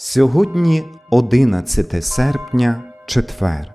Сьогодні 11 серпня, четвер.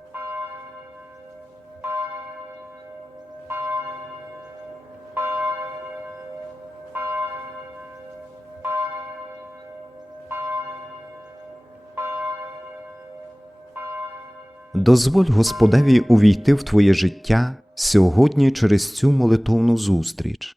Дозволь Господеві увійти в твоє життя сьогодні через цю молитовну зустріч.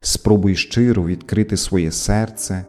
Спробуй щиро відкрити своє серце,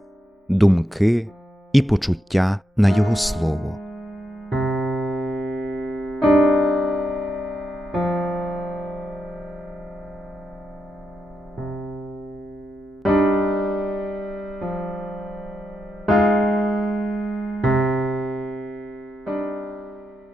думки і почуття на Його Слово.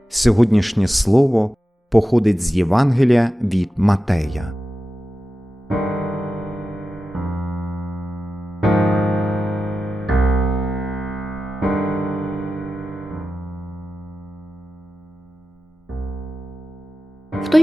Сьогоднішнє слово походить з Євангелія від Матея.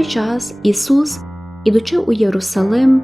Час Ісус, ідучи у Єрусалим,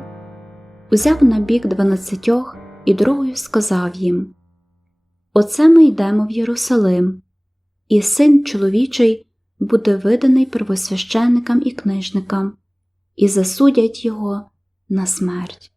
узяв на бік дванадцятьох і дорогою сказав їм Оце ми йдемо в Єрусалим, і син чоловічий буде виданий первосвященникам і книжникам, і засудять його на смерть,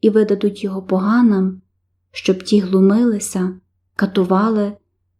і видадуть його поганам, щоб ті глумилися, катували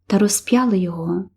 та розп'яли його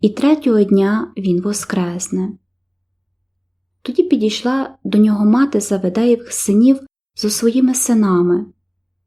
і третього дня він воскресне. Тоді підійшла до нього мати Заведеєвих синів зо своїми синами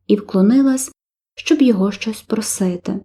і вклонилась, щоб його щось просити.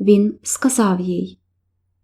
Він сказав їй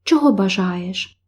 Чого бажаєш?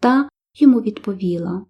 Та йому відповіла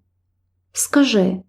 Скажи,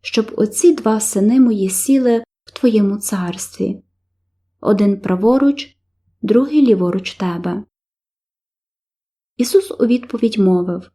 щоб оці два сини мої сіли в твоєму царстві один праворуч, другий ліворуч тебе. Ісус у відповідь мовив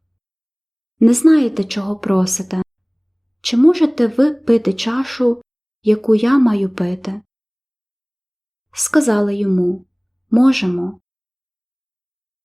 Не знаєте, чого просите? Чи можете ви пити чашу, яку я маю пити? Сказали йому Можемо.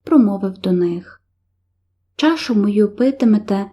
Промовив до них Чашу мою питимете,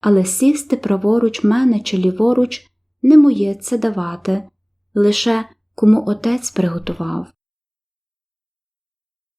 але сісти праворуч мене чи ліворуч не моє це давати, лише кому отець приготував.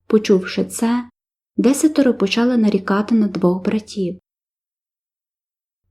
Почувши це, десятеро почали нарікати на двох братів.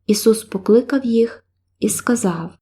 Ісус покликав їх і сказав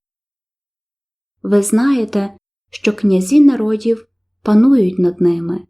Ви знаєте, що князі народів панують над ними,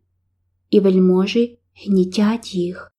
і вельможі гнітять їх.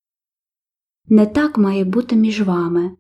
Не так має бути між вами.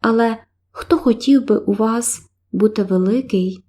Але хто хотів би у вас бути великий,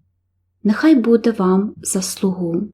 нехай буде вам заслугу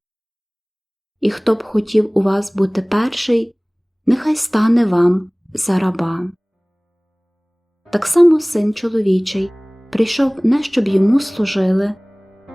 і хто б хотів у вас бути перший, нехай стане вам за раба. Так само син чоловічий прийшов не щоб йому служили,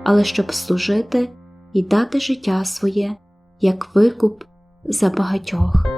але щоб служити і дати життя своє як викуп за багатьох.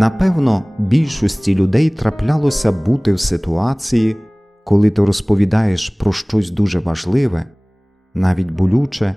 Напевно, більшості людей траплялося бути в ситуації, коли ти розповідаєш про щось дуже важливе, навіть болюче,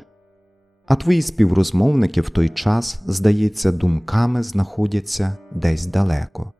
а твої співрозмовники в той час, здається, думками знаходяться десь далеко.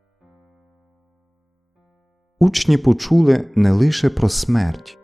Учні почули не лише про смерть,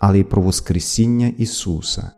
але й про Воскресіння Ісуса.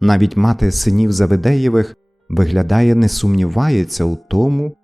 Навіть мати синів Заведеєвих виглядає, не сумнівається у тому,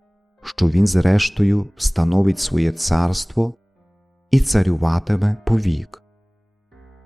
що він, зрештою, встановить своє царство і царюватиме повік,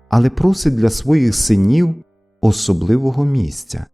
але просить для своїх синів особливого місця.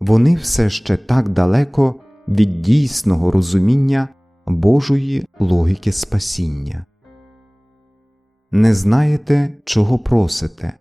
Вони все ще так далеко від дійсного розуміння Божої логіки спасіння. Не знаєте, чого просите.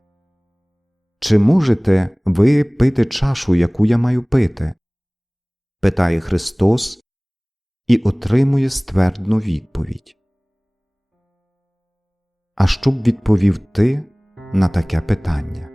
Чи можете ви пити чашу, яку я маю пити? питає Христос і отримує ствердну відповідь. А що б відповів ти на таке питання?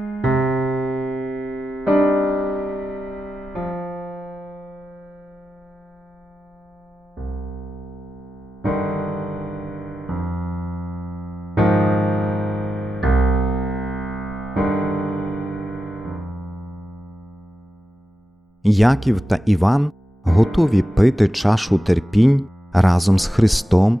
Яків та Іван готові пити чашу терпінь разом з Христом,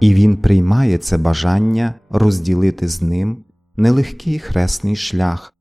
і Він приймає це бажання розділити з ним нелегкий хресний шлях,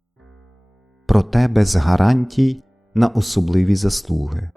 проте без гарантій на особливі заслуги.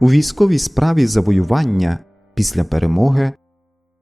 У військовій справі завоювання після перемоги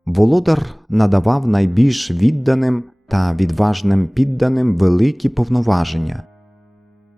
володар надавав найбільш відданим та відважним підданим великі повноваження,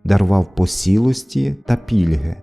дарував посілості та пільги,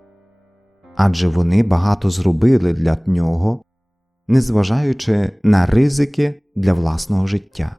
адже вони багато зробили для нього, незважаючи на ризики для власного життя.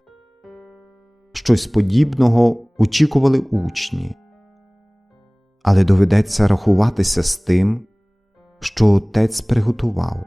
Щось подібного очікували учні, але доведеться рахуватися з тим, що отець приготував.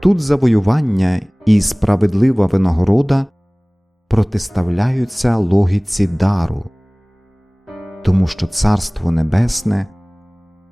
Тут завоювання і справедлива винагорода протиставляються логіці дару, тому що Царство Небесне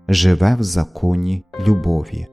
живе в законі любові.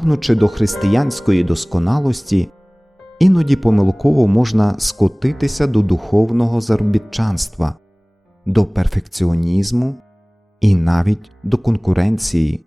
Прагнучи до християнської досконалості, іноді помилково можна скотитися до духовного заробітчанства, до перфекціонізму і навіть до конкуренції,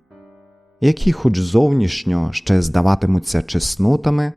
які, хоч зовнішньо ще здаватимуться чеснотами,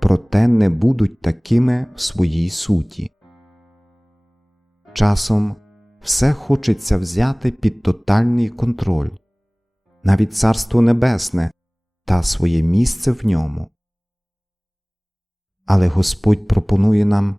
проте не будуть такими в своїй суті. Часом все хочеться взяти під тотальний контроль, навіть Царство Небесне та своє місце в ньому. Але Господь пропонує нам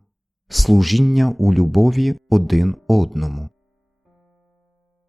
служіння у любові один одному.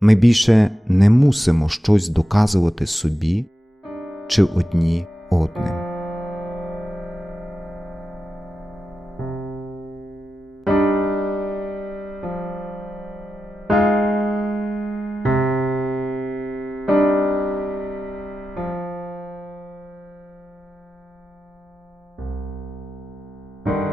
Ми більше не мусимо щось доказувати собі чи одні одним.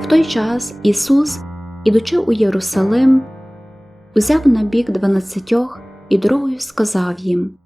В той час Ісус, ідучи у Єрусалим, узяв на бік дванадцятьох і дорогою сказав їм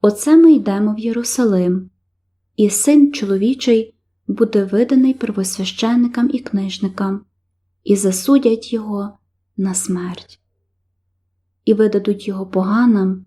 Оце ми йдемо в Єрусалим, і син чоловічий буде виданий первосвященникам і книжникам, і засудять його на смерть, і видадуть його поганам,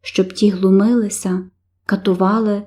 щоб ті глумилися, катували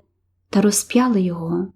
та розп'яли його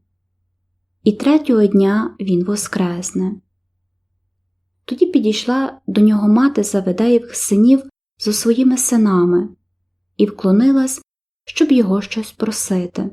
і третього дня він воскресне. Тоді підійшла до нього мати Заведеєвих синів зо своїми синами і вклонилась, щоб його щось просити.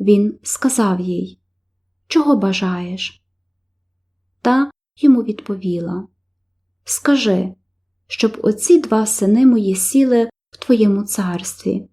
Він сказав їй Чого бажаєш? Та йому відповіла Скажи, щоб оці два сини мої сіли в твоєму царстві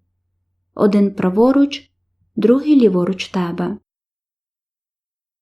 один праворуч, другий ліворуч тебе.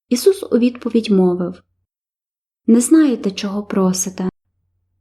Ісус у відповідь мовив Не знаєте, чого просите?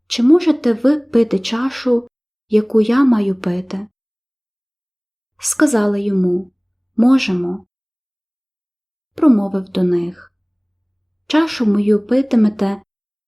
Чи можете ви пити чашу, яку я маю пити? Сказали йому Можемо. Промовив до них Чашу мою питимете,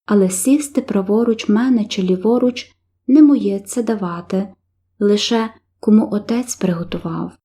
але сісти праворуч мене чи ліворуч не моє це давати, лише кому отець приготував.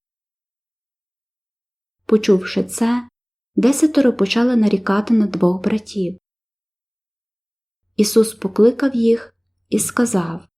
Почувши це, десятеро почали нарікати на двох братів. Ісус покликав їх і сказав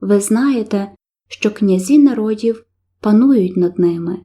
Ви знаєте, що князі народів панують над ними,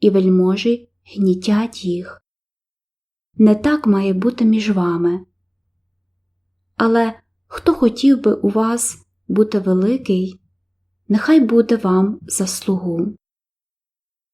і вельможі гнітять їх. Не так має бути між вами. Але хто хотів би у вас бути великий, нехай буде вам за слугу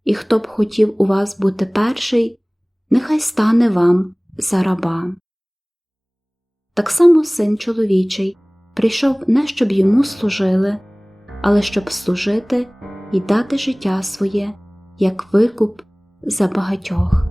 і хто б хотів у вас бути перший, нехай стане вам за раба. Так само син чоловічий прийшов не щоб йому служили, але щоб служити і дати життя своє як викуп за багатьох.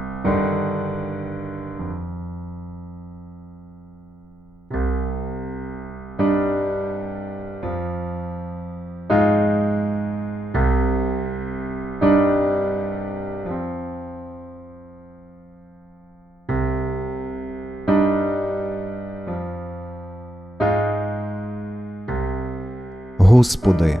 Господи,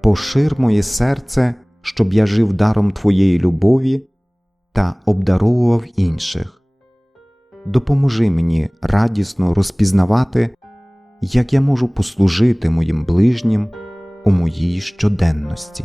пошир моє серце, щоб я жив даром Твоєї любові та обдаровував інших. Допоможи мені радісно розпізнавати, як я можу послужити моїм ближнім у моїй щоденності.